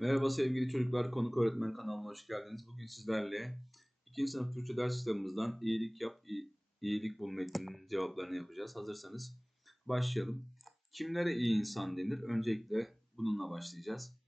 Merhaba sevgili çocuklar, konuk öğretmen kanalına hoş geldiniz. Bugün sizlerle 2. sınıf Türkçe ders kitabımızdan iyilik yap, iyi- iyilik bul metninin cevaplarını yapacağız. Hazırsanız başlayalım. Kimlere iyi insan denir? Öncelikle bununla başlayacağız.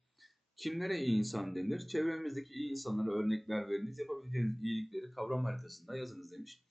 Kimlere iyi insan denir? Çevremizdeki iyi insanlara örnekler veriniz. Yapabileceğiniz iyilikleri kavram haritasında yazınız demiş.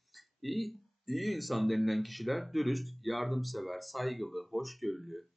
İyi, iyi insan denilen kişiler dürüst, yardımsever, saygılı, hoşgörülü,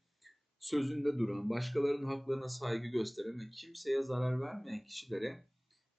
sözünde duran, başkalarının haklarına saygı gösteren ve kimseye zarar vermeyen kişilere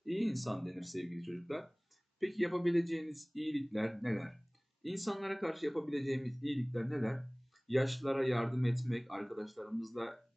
iyi insan denir sevgili çocuklar. Peki yapabileceğiniz iyilikler neler? İnsanlara karşı yapabileceğimiz iyilikler neler? Yaşlılara yardım etmek, arkadaşlarımızla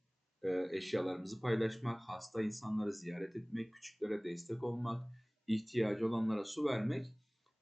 e, eşyalarımızı paylaşmak, hasta insanları ziyaret etmek, küçüklere destek olmak, ihtiyacı olanlara su vermek,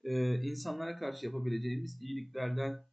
e, insanlara karşı yapabileceğimiz iyiliklerden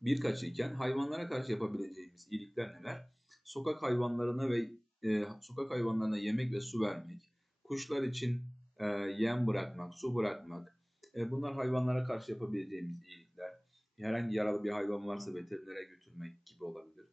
birkaç iken hayvanlara karşı yapabileceğimiz iyilikler neler? Sokak hayvanlarına ve e, sokak hayvanlarına yemek ve su vermek, kuşlar için e, yem bırakmak, su bırakmak. E, bunlar hayvanlara karşı yapabileceğimiz iyilikler. Herhangi yaralı bir hayvan varsa veterinere götürmek gibi olabilir.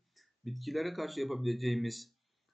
Bitkilere karşı yapabileceğimiz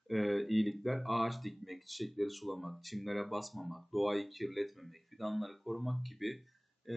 e, iyilikler ağaç dikmek, çiçekleri sulamak, çimlere basmamak, doğayı kirletmemek, fidanları korumak gibi e,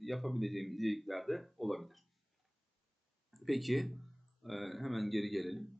yapabileceğimiz iyilikler de olabilir. Peki e, hemen geri gelelim.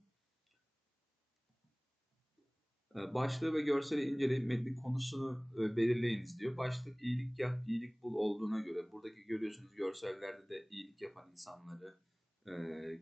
E, Başlığı ve görseli inceleyip metnin konusunu e, belirleyiniz diyor. Başlık iyilik yap, iyilik bul olduğuna göre buradaki görüyorsunuz görsellerde de iyilik yapan insanları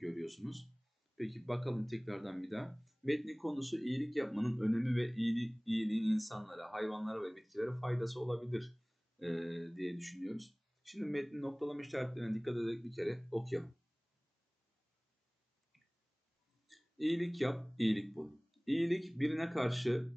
görüyorsunuz. Peki bakalım tekrardan bir daha. Metnin konusu iyilik yapmanın önemi ve iyili, iyiliğin insanlara, hayvanlara ve bitkilere faydası olabilir e, diye düşünüyoruz. Şimdi metnin noktalama işaretlerine dikkat ederek bir kere okuyalım. İyilik yap, iyilik bul. İyilik birine karşı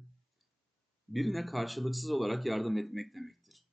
birine karşılıksız olarak yardım etmek demektir.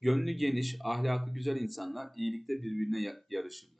Gönlü geniş, ahlakı güzel insanlar iyilikte birbirine ya- yarışırlar.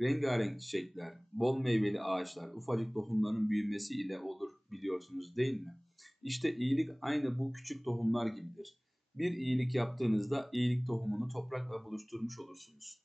Rengarenk çiçekler, bol meyveli ağaçlar, ufacık tohumların büyümesi ile olur biliyorsunuz değil mi? İşte iyilik aynı bu küçük tohumlar gibidir. Bir iyilik yaptığınızda iyilik tohumunu toprakla buluşturmuş olursunuz.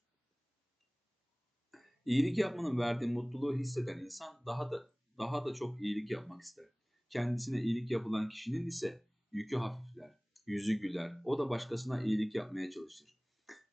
İyilik yapmanın verdiği mutluluğu hisseden insan daha da daha da çok iyilik yapmak ister. Kendisine iyilik yapılan kişinin ise yükü hafifler, yüzü güler, o da başkasına iyilik yapmaya çalışır.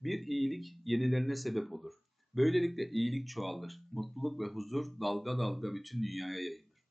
Bir iyilik yenilerine sebep olur. Böylelikle iyilik çoğalır, mutluluk ve huzur dalga dalga bütün dünyaya yayılır.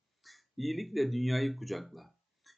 İyilikle dünyayı kucakla.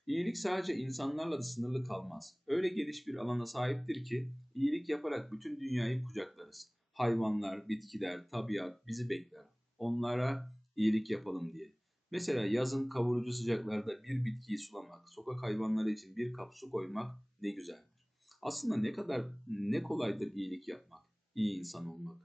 İyilik sadece insanlarla da sınırlı kalmaz. Öyle geniş bir alana sahiptir ki iyilik yaparak bütün dünyayı kucaklarız. Hayvanlar, bitkiler, tabiat bizi bekler. Onlara iyilik yapalım diye. Mesela yazın kavurucu sıcaklarda bir bitkiyi sulamak, sokak hayvanları için bir kap su koymak ne güzeldir. Aslında ne kadar ne kolaydır iyilik yapmak, iyi insan olmak.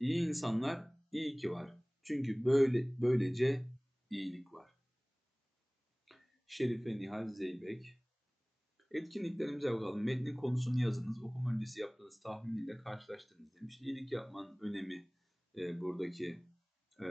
İyi insanlar iyi ki var. Çünkü böyle böylece iyilik var. Şerife Nihal Zeybek Etkinliklerimize bakalım. Metnin konusunu yazınız. Okuma öncesi yaptığınız tahmin ile karşılaştırınız demiş. İyilik yapmanın önemi e, buradaki e,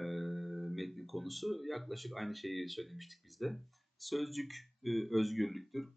metnin konusu. Yaklaşık aynı şeyi söylemiştik biz de. Sözcük e, özgürlüktür.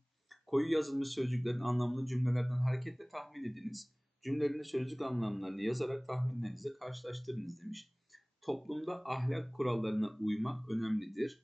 Koyu yazılmış sözcüklerin anlamını cümlelerden hareketle tahmin ediniz. Cümlelerin sözcük anlamlarını yazarak tahminlerinizle karşılaştırınız demiş. Toplumda ahlak kurallarına uymak önemlidir.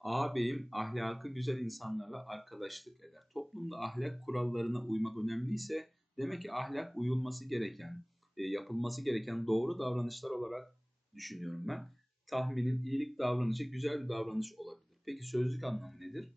Ağabeyim ahlakı güzel insanlarla arkadaşlık eder. Toplumda ahlak kurallarına uymak önemliyse demek ki ahlak uyulması gereken, e, yapılması gereken doğru davranışlar olarak düşünüyorum ben. Tahminin iyilik davranışı güzel bir davranış olabilir. Peki sözlük anlamı nedir?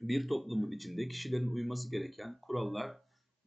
Bir toplumun içinde kişilerin uyması gereken kurallar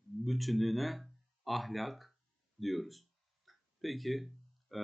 bütününe ahlak diyoruz. Peki e,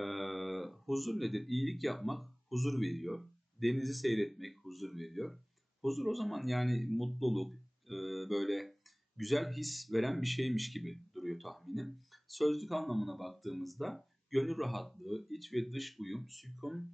huzur nedir? İyilik yapmak huzur veriyor. Denizi seyretmek huzur veriyor. Huzur o zaman yani mutluluk, e, böyle güzel his veren bir şeymiş gibi duruyor tahminim. Sözlük anlamına baktığımızda gönül rahatlığı, iç ve dış uyum, sükun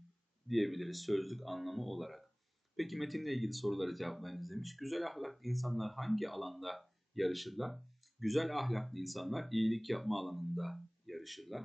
diyebiliriz sözlük anlamı olarak. Peki metinle ilgili soruları cevaplayınız demiş. Güzel ahlaklı insanlar hangi alanda yarışırlar? Güzel ahlaklı insanlar iyilik yapma alanında yarışırlar.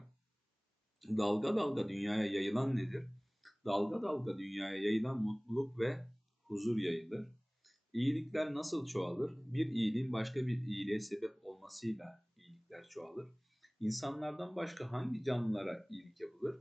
Dalga dalga dünyaya yayılan nedir? Dalga dalga dünyaya yayılan mutluluk ve huzur yayılır. İyilikler nasıl çoğalır? Bir iyiliğin başka bir iyiliğe sebep olmasıyla iyilikler çoğalır. İnsanlardan başka hangi canlılara iyilik yapılır?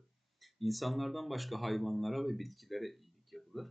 İnsanlardan başka hayvanlara ve bitkilere iyilik yapılır.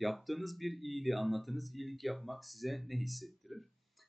Yaptığınız bir iyiliği anlatınız. İyilik yapmak size ne hissettirir?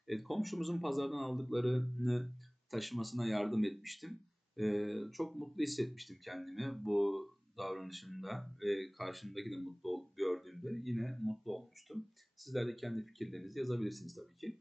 Evet, komşumuzun pazardan aldıklarını taşımasına yardım etmiştim. Ee, çok mutlu hissetmiştim kendimi bu davranışımda ve karşımdaki de mutlu gördüğümde yine mutlu olmuştum. Sizler de kendi fikirlerinizi yazabilirsiniz tabii ki.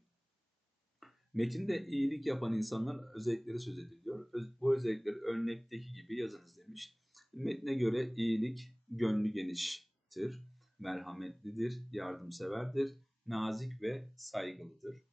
Metinde iyilik yapan insanlar özellikleri söz ediliyor. Bu özellikleri örnekteki gibi yazınız demiş. Metne göre iyilik gönlü geniştir, merhametlidir, yardımseverdir, nazik ve saygılıdır.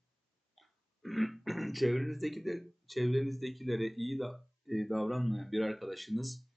Çevrenizdeki de çevrenizdekilere iyi da, e, davranmayan bir arkadaşınız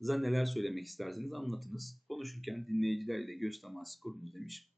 neler söylemek isterseniz anlatınız. Konuşurken dinleyiciler ile göz teması kurunuz demiş.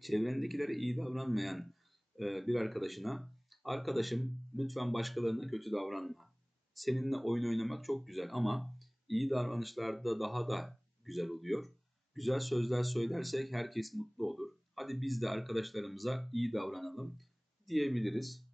Çevrendekilere iyi davranmayan bir arkadaşına arkadaşım lütfen başkalarına kötü davranma. Seninle oyun oynamak çok güzel ama iyi davranışlarda daha da güzel oluyor. Güzel sözler söylersek herkes mutlu olur. Hadi biz de arkadaşlarımıza iyi davranalım diyebiliriz.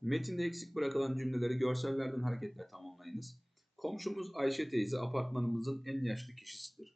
Metinde eksik bırakılan cümleleri görsellerden hareketle tamamlayınız. Komşumuz Ayşe teyze apartmanımızın en yaşlı kişisidir.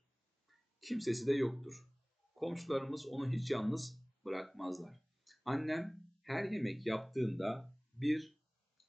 Kimsesi de yoktur. Komşularımız onu hiç yalnız bırakmazlar. Annem her yemek yaptığında bir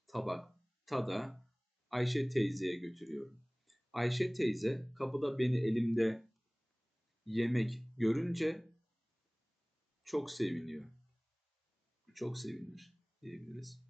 tabak tada Ayşe teyzeye götürüyorum. Ayşe teyze kapıda beni elimde yemek görünce çok seviniyor. Çok sevinir diyebiliriz.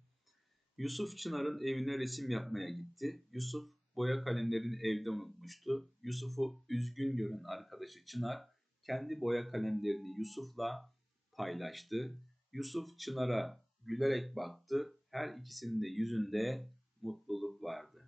Yusuf Çınar'ın evine resim yapmaya gitti. Yusuf boya kalemlerini evde unutmuştu. Yusuf'u üzgün gören arkadaşı Çınar kendi boya kalemlerini Yusuf'la paylaştı. Yusuf Çınar'a gülerek baktı. Her ikisinin de yüzünde mutluluk vardı.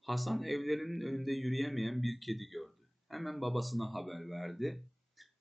Hasan evlerinin önünde yürüyemeyen bir kedi gördü. Hemen babasına haber verdi.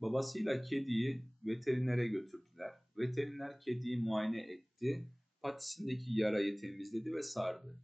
Babasıyla kediyi veterinere götürdüler. Veteriner kediyi muayene etti. Patisindeki yarayı temizledi ve sardı.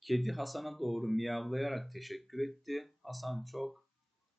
Kedi Hasan'a doğru miyavlayarak teşekkür etti. Hasan çok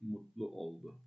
mutlu oldu.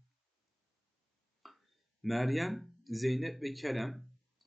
Meryem, Zeynep ve Kerem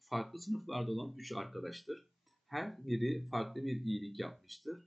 farklı sınıflarda olan üç arkadaştır. Her biri farklı bir iyilik yapmıştır.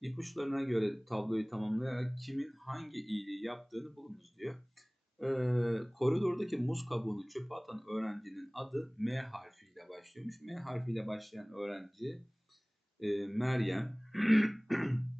İpuçlarına göre tabloyu tamamlayarak kimin hangi iyiliği yaptığını bulunuz diyor. Ee, koridordaki muz kabuğunu çöpe atan öğrencinin adı M harfiyle başlıyormuş. M harfiyle başlayan öğrenci e, Meryem.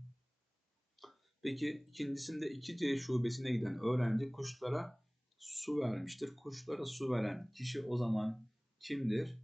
Peki ikincisinde 2C şubesine giden öğrenci kuşlara su vermiştir. Kuşlara su veren kişi o zaman kimdir?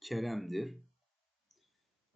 Kerem'dir.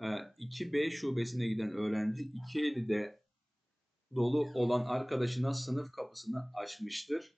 Ee, 2B şubesine giden öğrenci iki eli de dolu olan arkadaşına sınıf kapısını açmıştır.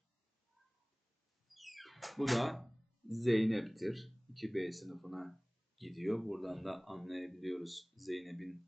Bu da Zeynep'tir. 2B sınıfına gidiyor. Buradan da anlayabiliyoruz Zeynep'in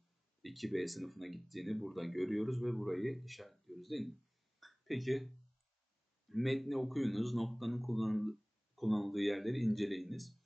2B sınıfına gittiğini burada görüyoruz ve burayı işaretliyoruz değil mi? Peki metni okuyunuz, noktanın kullanıldığı, yerleri inceleyiniz.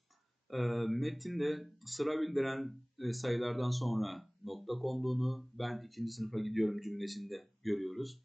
E, metinde sıra bildiren e, sayılardan sonra nokta konduğunu ben ikinci sınıfa gidiyorum cümlesinde görüyoruz.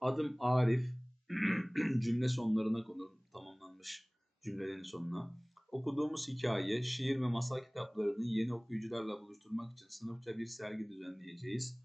Adım Arif cümle sonlarına konur tamamlanmış cümlelerin sonuna. Okuduğumuz hikaye, şiir ve masal kitaplarını yeni okuyucularla buluşturmak için sınıfça bir sergi düzenleyeceğiz.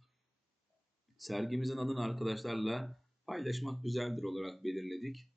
Sergimizin adını arkadaşlarla paylaşmak güzeldir olarak belirledik.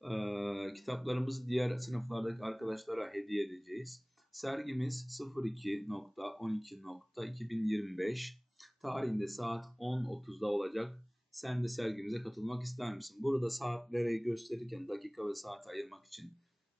Ee, kitaplarımızı diğer sınıflardaki arkadaşlara hediye edeceğiz. Sergimiz 02.12.2025 tarihinde saat 10.30'da olacak. Sen de sergimize katılmak ister misin? Burada saatleri gösterirken dakika ve saat ayırmak için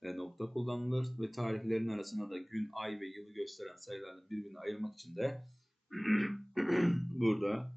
e, nokta kullanılır ve tarihlerin arasına da gün, ay ve yılı gösteren sayılarla birbirine ayırmak için de burada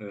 e,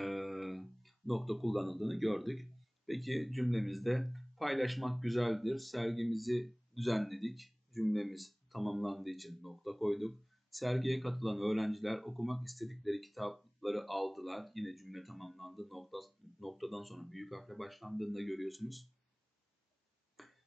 nokta kullanıldığını gördük. Peki cümlemizde paylaşmak güzeldir. Sergimizi düzenledik. Cümlemiz tamamlandığı için nokta koyduk. Sergiye katılan öğrenciler okumak istedikleri kitapları aldılar. Yine cümle tamamlandı. Nokta, noktadan sonra büyük harfle başlandığında görüyorsunuz.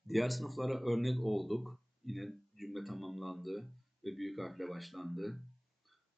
Diğer sınıflara örnek olduk. Yine cümle tamamlandı ve büyük harfle başlandı.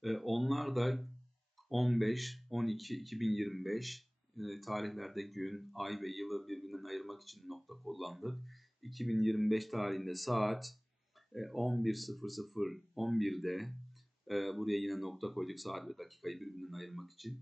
Ee, onlar da 15, 12, 2025 e, tarihlerde gün, ay ve yılı birbirinden ayırmak için nokta kullandık. 2025 tarihinde saat 11.00 e, 11'de e, buraya yine nokta koyduk saat ve dakikayı birbirinden ayırmak için.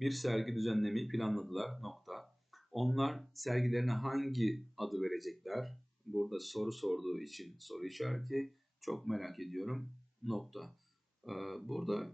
Bir sergi düzenlemeyi planladılar nokta. Onlar sergilerine hangi adı verecekler? Burada soru sorduğu için soru işareti. Çok merak ediyorum. Nokta. Ee, burada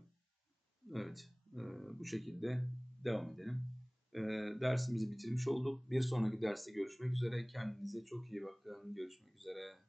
evet e, bu şekilde devam edelim. Ee, dersimizi bitirmiş olduk. Bir sonraki derste görüşmek üzere. Kendinize çok iyi bakın. Görüşmek üzere.